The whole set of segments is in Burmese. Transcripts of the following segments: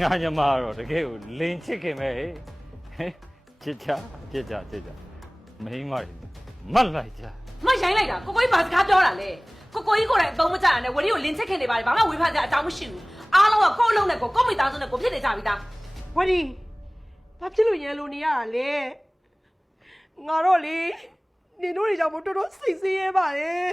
ငါညမကတော့တကယ်ကိုလင်ချစ်ခင်ပဲဟဲ့ဟဲ့ချစ်ချချစ်ချချစ်ချမိန်းမတွေမတ်လိုက်ကြမရိုင်းလိုက်တာကိုကိုကြီးဘာစကားပြောတာလဲကိုကိုကြီးကိုယ်တိုင်အသုံးမကျတာနဲ့ဝရီကိုလင်းချက်ခင်နေပါလေဘာမှဝေဖန်ကြအကြောင်းမရှိဘူးအားလုံးကကိုယ့်အလုံးနဲ့ကိုကိုယ့်မိသားစုနဲ့ကိုဖြစ်နေကြပြီသားဝဒီဘာဖြစ်လို့ရန်လိုနေရတာလဲငါတော့လေနင်တို့တွေကြောင့်မတော်တော်စိတ်ဆင်းရဲပါတယ်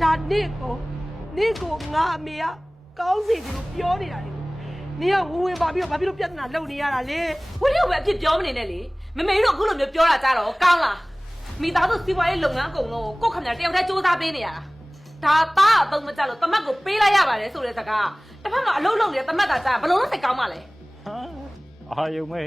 ဒါနေ့ကိုနေ့ကိုငါအမေကကောင်းစီတယ်လို့ပြောနေတာလေ နင်ကဝင်ဝင်ပါပြီးတော့ဘာဖြစ်လို့ပြဿနာလုပ်နေရတာလဲဝရီကိုပဲအဖြစ်ပြောမနေနဲ့လေမမေတို့အခုလိုမျိုးပြောတာကြတော့ကောင်းလားမိသားစုစီးပွားရေးလုပ်ငန်းအကုန်လုံးကိုကိုယ့်ခမရတယောက်တည်းစူးစမ်းပေးနေရတာဒါသားအသုံးမကျလို့တမတ်ကိုပေးလိုက်ရပါတယ်ဆိုတဲ့စကားတစ်ဖက်မှာအလုံးလုံးနေတဲ့တမတ်ကကြာဘယ်လိုလုပ်စိတ်ကောင်းမှလဲဟာအာယုံမဲ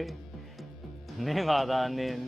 နင်းပါသာနင်း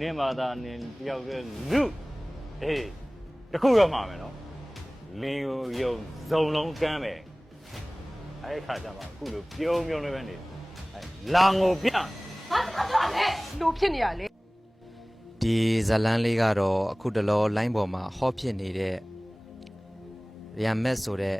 နင်းပါသာနင်းတယောက်တည်းလူအေးတခုတော့မှာမယ်နော်လင်းကိုယုံဇုံလုံးကမ်းမယ် အဲ့ဒီခါကျမှအခုလိုပြုံးပြုံးလေးပဲနေအဲ့လာငိုပြဘာစကားပြောလဲလို့ဖြစ်နေရလဲဒီဇတ်လန်းလေးကတော့အခုတလောလိုင်းပေါ်မှာဟောဖြစ်နေတဲ့ရမ်မက်ဆိုတဲ့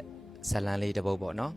ဇတ်လန်းလေးတစ်ပုဒ်ပေါ့နော်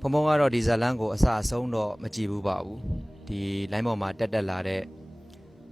ဖုံဖုံကတော့ဒီဇတ်လန်းကိုအစအဆုံးတော့မကြည့်ဘူးပါဘူးဒီလိုင်းပေါ်မှာတက်တက်လာတဲ့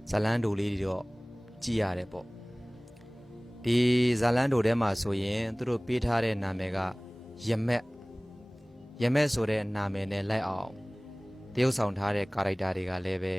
ဇတ်လန်းတူလေးတွေတော့ကြည့်ရတယ်ပေါ့ဒီဇတ်လန်းတူထဲမှာဆိုရင်သူတို့ပေးထားတဲ့နာမည်ကယမက် ယမက်ဆိုတဲ့နာမည်နဲ့လိုက်အောင်တရုပ်ဆောင်ထားတဲ့ကာရိုက်တာတွေကလည်းပဲ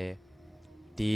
ဒီ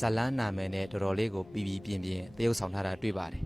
ဇလန်းနာမည်နဲ့တော်တော်လေးကိုပြီးပြီးပြင်းပြင်းတရုပ်ဆောင်ထားတာတွေ့ပါတယ်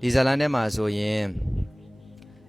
ဒီဇလန်းထဲမှာဆိုရင်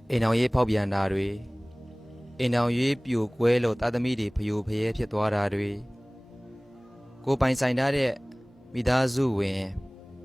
အိမ်အောင်ရေးဖောက်ပြန်တာတွေအိမ်အောင်ရေးပြိုကွဲလို့တာသမီတွေဖယိုဖယဲဖြစ်သွားတာတွေကိုယ်ပိုင်ဆိုင်ထားတဲ့မိသားစုဝင်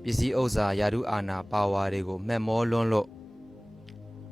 ပစ္စည်းဥစ္စာယာတုအာနာပါဝါတွေကိုမှတ်မောလွန်းလို့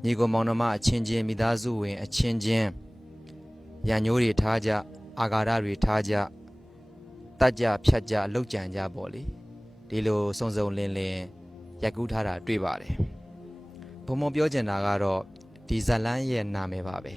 ညီကိုမောင်နှမအချင်းချင်းမိသားစုဝင် အချင်းချင်းရန်ညိုးတွေထားကြအာဃာတတွေထားကြတတ်ကြဖြတ်ကြအလုတ်ကြံကြပေါ့လေဒီလိုစုံစုံလင်းလင်းရိုက်ကူးထားတာတွေ့ပါတယ်ဘုံဘုံပြောချင်တာကတော့ဒီဇလန်းရဲ့နာမည်ပါပဲ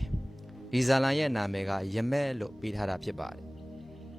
ဒီဇလန်းရဲ့နာမည်ကယမက်လို့ပေးထားတာဖြစ်ပါတယ်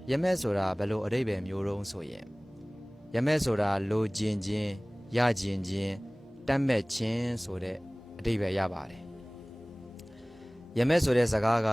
ယမက်ဆိုတာဘယ်လိုအဓိပ္ပာယ်မျိုးတုံးဆိုရင်ယမက်ဆိုတာလိုချင်ခြင်းရချင်ခြင်းတတ်မဲ့ခြင်းဆိုတဲ့ အဓိပ္ပာယ်ရပါတယ်ယမက်ဆိုတဲ့စကားက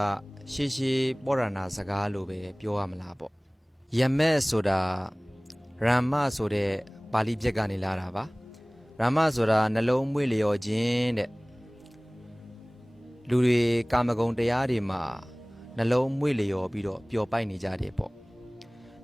ရှေးရှေးပောရဏစကားလို့ပဲပြောရမလားပေါ့ယမက်ဆိုတာရမ္မဆိုတဲ့ပါဠိပြက်ကနေလာတာပါရမ္မဆိုတာနှလုံးမွေ့လျော်ခြင်းတဲ့လူတွေကာမဂုဏ်တရားတွေမှာနှလုံးမွေ့လျော်ပြီးတော့ပျော်ပိုက်နေကြတယ်ပေါ့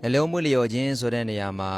နှလုံးမွေ့လျော်ခြင်းဆိုတဲ့နေရာမှာ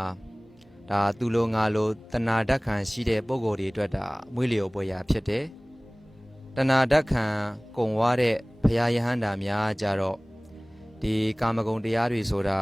ဒါသူလိုငါလိုတဏှာဓာတ်ခံရှိတဲ့ပုံကိုယ်တွေအတွက်ဒါမွေ့လျော်ပွဲရာဖြစ်တယ်တဏှာဓာတ်ခံကုံဝါတဲ့ဘုရားယဟန္တာများကြတော့ဒီကာမဂုဏ်တရားတွေဆိုတာ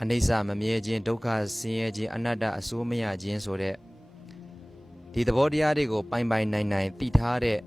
အနိစ္စမမြဲခြင်းဒုက္ခဆင်းရဲခြင်းအနတ္တအစိုးမရခြင်းဆိုတဲ့ဒီသဘောတရားတွေကိုပိုင်ပိုင်နိုင်နိုင်သိထားတဲ့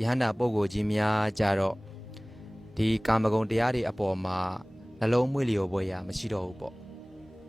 ယဟန္တာပုဂ္ဂိုလ်ကြီးများကြတော့ဒီကာမဂုဏ်တရားတွေအပေါ်မှာနှလုံးမွေ့လျော်ပွဲရာမရှိတော့ဘူးပေါ့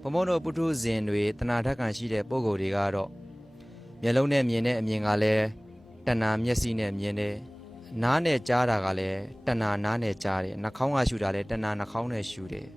ဘုံဘုံတို့ပုထုဇဉ်တွေတဏှာဓာတ်ခံရှိတဲ့ပုဂ္ဂိုလ်တွေကတော့မျက်လုံးနဲ့မြင်တဲ့အမြင်ကလည်းတဏှာမျက်စိနဲ့မြင်တယ်နားနဲ့ကြားတာကလည်းတဏှာနားနဲ့ကြားတယ်နှာခေါင်းကရှူတာလည်းတဏှာနှာခေါင်းနဲ့ရှူတယ်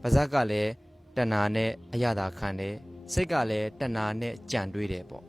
ပါးစပ်ကလည်းတဏှာနဲ့အရသာခံတယ်စိတ်ကလည်းတဏှာနဲ့ကြံတွေးတယ်ပေါ့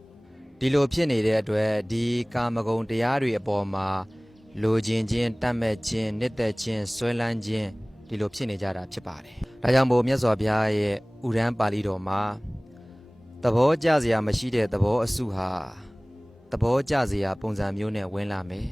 ဒီလိုဖြစ်နေတဲ့အတွက်ဒီကာမဂုဏ်တရားတွေအပေါ်မှာလိုချင်ခြင်းတတ်မဲ့ခြင်းနှစ်သက်ခြင်းဆွဲလန်းခြင်းဒီလိုဖြစ်နေကြတာဖြစ်ပါတယ် ဒါကြောင့်မို့မြတ်စွာဘုရားရဲ့ဥရန်ပါဠိတော်မှာသဘောကျစရာမရှိတဲ့သဘောအစုဟာသဘောကျစရာပုံစံမျိုးနဲ့ဝင်လာမယ်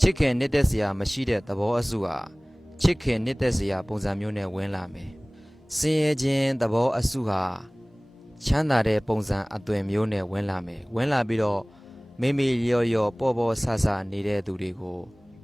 ချစ်ခင်နှစ်သက်စရာမရှိတဲ့သဘောအစုဟာချစ်ခင်နှစ်သက်စရာပုံစံမျိုးနဲ့ဝင်လာမယ်။စင်ရဲ့ခြင်းသဘောအစုဟာချမ်းသာတဲ့ပုံစံအသွင်မျိုးနဲ့ဝင်လာမယ်။ဝင်လာပြီးတော့မိမိလျော်လျော်ပေါ်ပေါ်ဆဆနေတဲ့သူတွေကို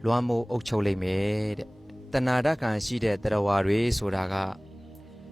လွမ်းမိုးအုပ်ချုပ်လိုက်မယ်တဲ့။ တဏှာဓာတ်ခံရှိတဲ့တရားဝါတွေဆိုတာက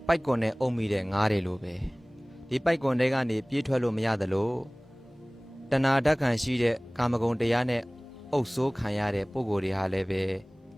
ပိုက်ကွန်နဲ့အုံမိတဲ့ငားတွေလိုပဲ။ဒီပိုက်ကွန်တွေကနေပြေးထွက်လို့မရသလိုတဏှာဓာတ်ခံရှိတဲ့ကာမဂုဏ်တရားနဲ့အုပ်ဆိုးခံရတဲ့ပုံကိုယ်တွေဟာလည်းပဲ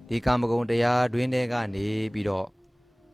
ဒီကာမဂုဏ်တရားတွင်းထဲကနေပြီးတော့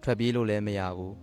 ထွက်ပြေးလို့လည်းမရဘူး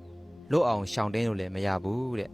လွတ်အောင်ရှောင်တင်းလို့လည်းမရဘူးတဲ့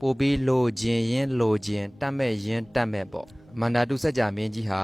ပို့ပြီးလိုခြင်းရင်လိုခြင်းတတ်မဲ့ရင်တတ်မဲ့ပေါ့မန္တာတုစัจ जा မင်းကြီးဟာ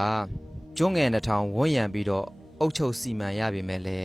ကျွန်းငယ်တစ်ထောင်ဝန်းရံပြီးတော့ အုတ်ချုပ်စီမံရပြီမဲ့လေ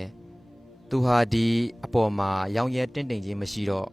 သူဟာဒီအပေါ်မှာရောင်ရဲတင့်တိမ်ခြင်းမရှိတော့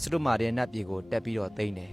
စတုမာရဲ့နတ်ပြည်ကိုတက်ပြီးတော့တိမ့်တယ်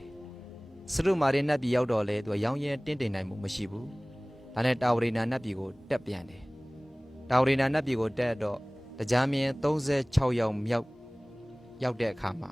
စတုမာရဲ့နတ်ပြည်ရောက်တော့လေသူကရောင်ရဲတင့်တိမ်နိုင်မှုမရှိဘူးဒါနဲ့တာဝရိနာနတ်ပြည်ကိုတက်ပြန်တယ်တာဝရိနာနတ်ပြည်ကိုတက်တော့တရားမင်း36ယောက်မြောက်ရောက်တဲ့အခါမှာ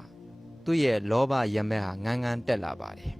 သူ့ရဲ့လောဘရမက်ဟာငန်းငန်းတက်လာပါတယ်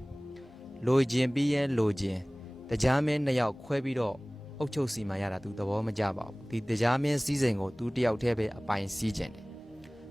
လိုခြင်းပြီးရင်လိုခြင်းတရားမင်းနှစ်ယောက်ခွဲပြီးတော့ အုတ်ချုပ်စီမံရတာသူသဘောမကျပါဘူးဒီတရားမင်းစည်းစိမ်ကိုသူတယောက်တည်းပဲအပိုင်စည်းကျင်တယ်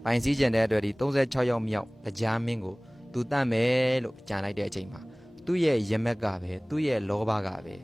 ပိုင်စည်းကျင်တဲ့အတွက်ဒီ36ယောက်မြောက်တရားမင်းကိုသူတတ်မယ်လို့ကြံလိုက်တဲ့အချိန်မှာသူ့ရဲ့ရမက်ကပဲသူ့ရဲ့လောဘကပဲ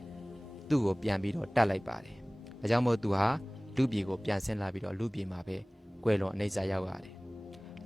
သူ့ကိုပြန်ပြီးတော့တတ်လိုက်ပါတယ်ဒါကြောင့်မို့သူဟာလူပြည်ကိုပြန်ဆင်းလာပြီးတော့လူပြည်မှာပဲကွယ်လွန်အနေစာရောက်ရတယ်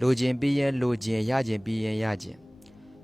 လိုခြင်းပြီးရင်လိုခြင်းရခြင်းပြီးရင်ရခြင်း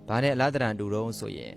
ဘာနဲ့အလားတရံတူတော့ဆိုရင်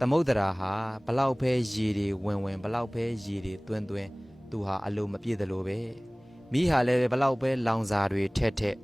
သမုဒ္ဒရာဟာဘလောက်ပဲရေတွေဝင်ဝင်ဘလောက်ပဲရေတွေတွင်းတွင်းသူဟာအလိုမပြည့်သလိုပဲမိဟာလည်းဘလောက်ပဲလောင်စာတွေထက်ထက်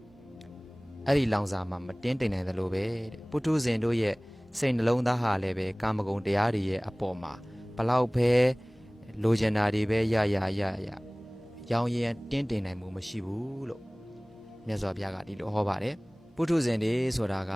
အဲ့ဒီလောင်စာမှာမတင်းတိမ်နိုင်သလိုပဲတဲ့ပုထုဇဉ်တို့ရဲ့စိတ်နှလုံးသားဟာလည်းပဲကာမဂုဏ်တရားတွေရဲ့အပေါ်မှာဘလောက်ပဲလိုချင်တာတွေပဲရရရရရောင်ရင်တင်းတိမ်နိုင်မှုမရှိဘူးလို့မြတ်စွာဘုရားကဒီလိုဟောပါတယ်ပုထုဇဉ်တွေဆိုတာက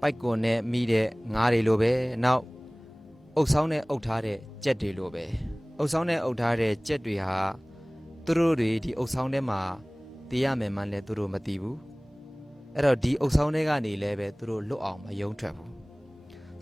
ပိုက်ကွန်နဲ့မိတဲ့ငါးတွေလိုပဲနောက် အုပ်ဆောင်နဲ့အုပ်ထားတဲ့ကြက်တွေလိုပဲအုပ်ဆောင်နဲ့အုပ်ထားတဲ့ကြက်တွေဟာသူတို့တွေဒီအုပ်ဆောင်ထဲမှာတည်ရမယ်မှန်းလဲသူတို့မသိဘူးအဲ့တော့ဒီအုပ်ဆောင်ထဲကနေလဲပဲသူတို့လွတ်အောင်မယုံထွက်ဘူး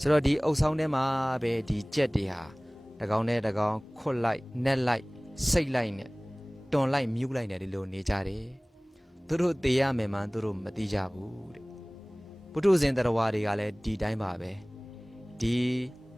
ဆိုတော့ဒီအုပ်ဆောင်ထဲမှာပဲဒီကြက်တွေဟာတကောင်နဲ့တကောင်ခွတ်လိုက်နှက်လိုက်စိတ်လိုက်နဲ့တွန်လိုက်မြူးလိုက်နဲ့ဒီလိုနေကြတယ်သူတို့တည်ရမယ်မှန်းသူတို့မသိကြဘူးတဲ့ပုထုဇဉ်တရားဝါတွေကလည်းဒီတိုင်းပါပဲဒီ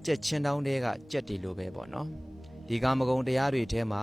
ကြက်ချင်းတောင်းတွေကကြက်တွေလိုပဲပေါ့နော်ဒီကာမဂုဏ်တရားတွေထဲမှာ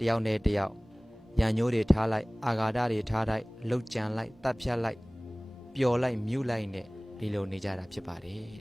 တယောက်နဲ့တယောက်ရံညိုးတွေထားလိုက်အာဃာတတွေထားလိုက်လှုပ်ကြံလိုက်တတ်ဖြတ်လိုက်ပျော်လိုက်မြူးလိုက်နဲ့ဒီလိုနေကြတာဖြစ်ပါတယ်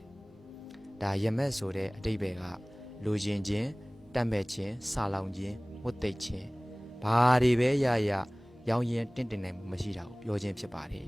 ဒါယမက်ဆိုတဲ့အတိတ်ပဲကလူချင်းချင်းတတ်မဲ့ချင်းစာလောင်ချင်းဝတ်သိပ်ချင်းဘာတွေပဲရရရောင်ရင်တင့်တင်နိုင်မှုမရှိတာကိုပြောခြင်းဖြစ်ပါတယ်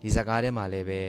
ဒီဇာကားထဲမှာလည်းပဲ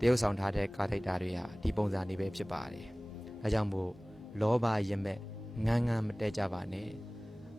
တရုပ်ဆောင်ထားတဲ့ကာထိုက်တာတွေဟာဒီပုံစံတွေပဲဖြစ်ပါတယ် အဲကြောင့်မို့လောဘယမက်ငန်းငန်းမတဲကြပါနဲ့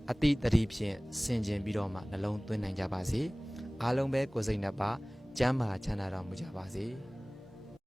အတိတတိဖြင့်ဆင်ကျင်ပြီးတော့မှနှလုံးသွင်းနိုင်ကြပါစေအားလုံးပဲကိုယ်စိတ်နှစ်ပါးကျမ်းမာချမ်းသာတော်မူကြပါစေ